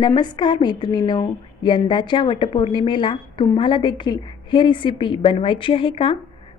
नमस्कार मैत्रिणीनो यंदाच्या वटपौर्णिमेला तुम्हाला देखील हे रेसिपी बनवायची आहे का?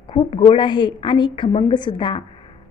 खूप गोड आहे आणि खमंगसुद्धा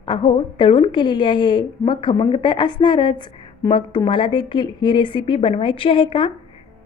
अहो तळून केलेली आहे. मग खमंग तर असणारच. मग तुम्हाला देखील ही रेसिपी बनवायची आहे का?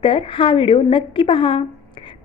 तर हा व्हिडिओ नक्की पहा.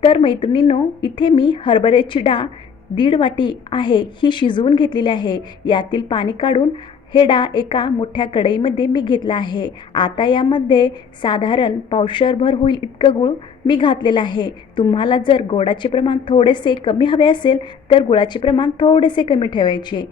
तर मैत्रिणींनो इथे मी हरभऱ्याची डाळ दीड वाटी आहे ही शिजवून घेतलेली आहे. यातील पाणी काढून हे डाळ एका मोठ्या कढईमध्ये मी घेतला आहे. आता यामध्ये साधारण पावशरभर होईल इतकं गूळ मी घातलेलं आहे. तुम्हाला जर गोडाचे प्रमाण थोडेसे कमी हवे असेल तर गुळाचे प्रमाण थोडेसे कमी ठेवायचे.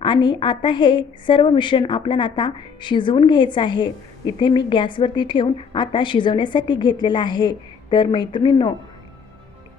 आणि आता हे सर्व मिश्रण आपल्याला आता शिजवून घ्यायचं आहे. इथे मी गॅसवरती ठेवून आता शिजवण्यासाठी घेतलेलं आहे. तर मैत्रिणींनो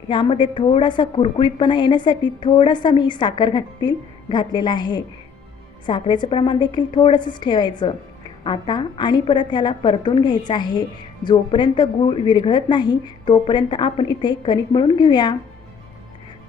यामध्ये थोडासा कुरकुरीतपणा येण्यासाठी थोडासा मी साखर घातील घातलेला आहे. साखरेचं प्रमाण देखील थोडंसंच ठेवायचं. आता आणि परत ह्याला परतून घ्यायचं आहे. जोपर्यंत गूळ विरघळत नाही तोपर्यंत आपण इथे कणिक मळून घेऊया.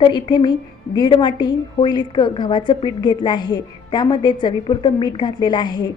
तर इथे मी दीड वाटी होईल इतकं गव्हाचं पीठ घेतलं आहे. त्यामध्ये चवीपुरतं मीठ घातलेलं आहे.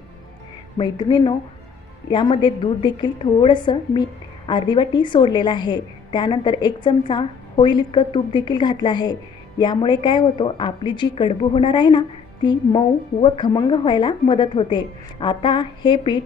मैत्रिणींनो यामध्ये दूध देखील थोडंसं मी अर्धी वाटी सोडलेलं आहे. त्यानंतर एक चमचा होईल इतकं तूप देखील घातलं आहे. यामुळे काय होतं आपली जी कडबू होणार आहे ना ती मऊ व खमंग व्हायला मदत होते. आता हे पीठ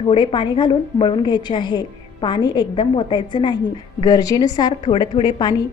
थोडे पाणी घालून मळून घ्यायचे आहे. पाणी एकदम ओतायचं नाही. गरजेनुसार थोडे थोडे पाणी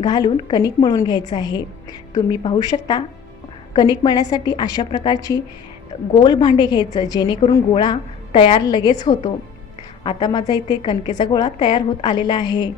घालून कणिक मळून घ्यायचं आहे. तुम्ही पाहू शकता कणिक मळण्यासाठी अशा प्रकारची गोल भांडे घ्यायचं जेणेकरून गोळा तयार लगेच होतो. आता माझा इथे कणकेचा गोळा तयार होत आलेला आहे.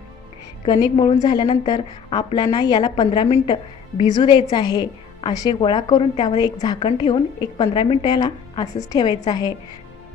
कणिक मळून झाल्यानंतर आपल्याला याला पंधरा मिनटं भिजू द्यायचं आहे. असे गोळा करून त्यामध्ये एक झाकण ठेवून एक पंधरा मिनटं याला असंच ठेवायचं आहे.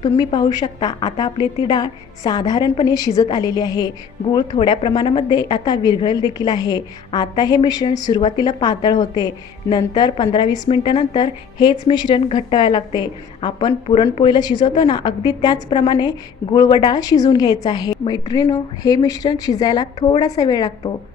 तुम्ही पाहू शकता आता आपली ती डाळ साधारणपणे शिजत आलेली आहे. गूळ थोड्या प्रमाणामध्ये आता विरघळेल देखील आहे. आता हे मिश्रण सुरुवातीला पातळ होते. नंतर पंधरा वीस मिनटानंतर हेच मिश्रण घट्ट व्हायला लागते. आपण पुरणपोळीला शिजवतो ना अगदी त्याचप्रमाणे गूळ व डाळ शिजवून घ्यायचं आहे. मैत्रिणीनो हे मिश्रण शिजायला थोडासा वेळ लागतो.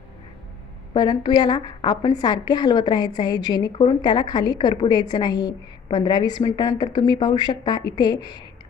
परंतु याला आपण सारखे हलवत राहायचं आहे जेणेकरून त्याला खाली करपू द्यायचं नाही. पंधरा वीस मिनटानंतर तुम्ही पाहू शकता इथे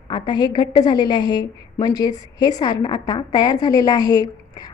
आता हे घट्ट झालेले आहे. म्हणजेच हे सारण आता तयार झालेलं आहे.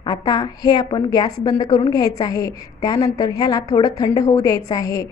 आता हे आपण गॅस बंद करून घ्यायचं आहे. त्यानंतर ह्याला थोडं थंड होऊ द्यायचं आहे.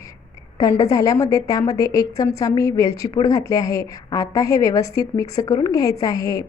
थंड झाल्यामध्ये त्यामध्ये एक चमचा मी वेलची पूड घातली आहे. आता हे व्यवस्थित मिक्स करून घ्यायचं आहे.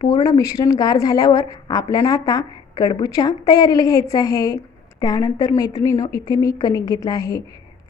पूर्ण मिश्रण गार झाल्यावर आपल्याला आता कडबूच्या तयारीला घ्यायचं आहे. त्यानंतर मैत्रिणीनं इथे मी कणिक घेतला आहे.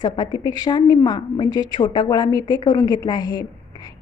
चपातीपेक्षा निम्मा म्हणजे छोटा गोळा मी इथे करून घेतला आहे.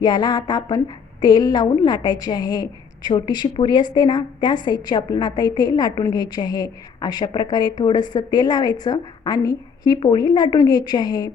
याला आता आपण तेल लावून लाटायचे आहे. छोटीशी पुरी असते ना त्या साईजची आपल्याला आता इथे लाटून घ्यायची आहे. अशा प्रकारे थोडंसं तेल लावायचं आणि ही पोळी लाटून घ्यायची आहे.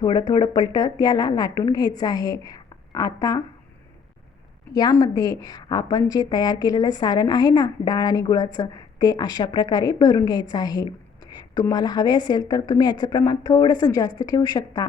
थोडं थोडं पलटत याला लाटून घ्यायचं आहे. आता यामध्ये आपण जे तयार केलेलं सारण आहे ना डाळ आणि गुळाचं ते अशा प्रकारे भरून घ्यायचं आहे. तुम्हाला हवे असेल तर तुम्ही याचं प्रमाण थोडंसं जास्त ठेवू शकता.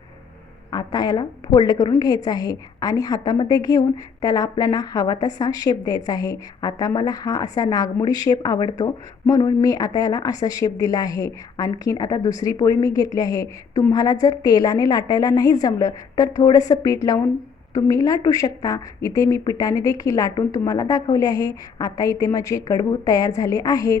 आता याला फोल्ड करून घ्यायचं आहे आणि हातामध्ये घेऊन त्याला आपल्याला हवा तसा शेप द्यायचा आहे. आता मला हा असा नागमोडी शेप आवडतो म्हणून मी आता याला असा शेप दिला आहे. आणखीन आता दुसरी पोळी मी घेतली आहे. तुम्हाला जर तेलाने लाटायला नाही जमलं तर थोडंसं पीठ लावून तुम्ही लाटू शकता. इथे मी पिठाने देखील लाटून तुम्हाला दाखवले आहे. आता इथे माझे कडबू तयार झाले आहेत.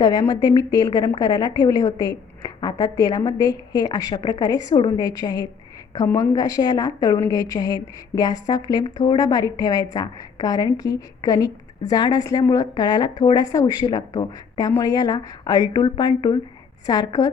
तव्यामध्ये मी तेल गरम करायला ठेवले होते. आता तेलामध्ये हे अशा प्रकारे सोडून द्यायचे आहेत. खमंग अशा याला तळून घ्यायचे आहेत. गॅसचा फ्लेम थोडा बारीक ठेवायचा कारण की कणिक जाड असल्यामुळं तळायला थोडासा उशीर लागतो. त्यामुळे याला अलटूल पालटूल सारखं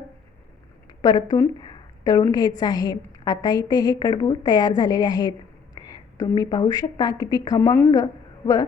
परतून तळून घ्यायचं आहे. आता इथे हे कडबू तयार झालेले आहेत. तुम्ही पाहू शकता किती खमंग व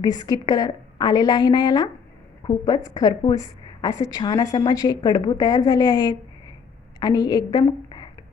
बिस्किट कलर आलेला आहे ना याला. खूपच खरपूस. असं छान असं म्हणजे माझे कडबू तयार झाले आहेत. आणि एकदम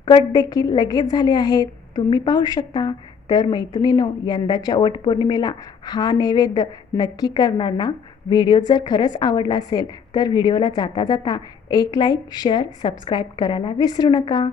कट देखील लगेच झाले आहेत. तुम्ही पाहू शकता. तर मैत्रिणीनो यंदाच्या वटपौर्णिमेला हा नैवेद्य नक्की करणार ना? व्हिडिओ जर खरंच आवडला असेल तर व्हिडिओला जाता जाता एक लाईक शेअर सबस्क्राईब करायला विसरू नका.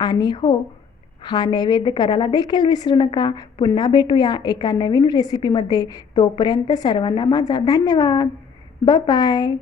आणि हो हा नैवेद्य करायला देखील विसरू नका. पुन्हा भेटूया एका नवीन रेसिपीमध्ये तोपर्यंत सर्वांना माझा धन्यवाद. ब बाय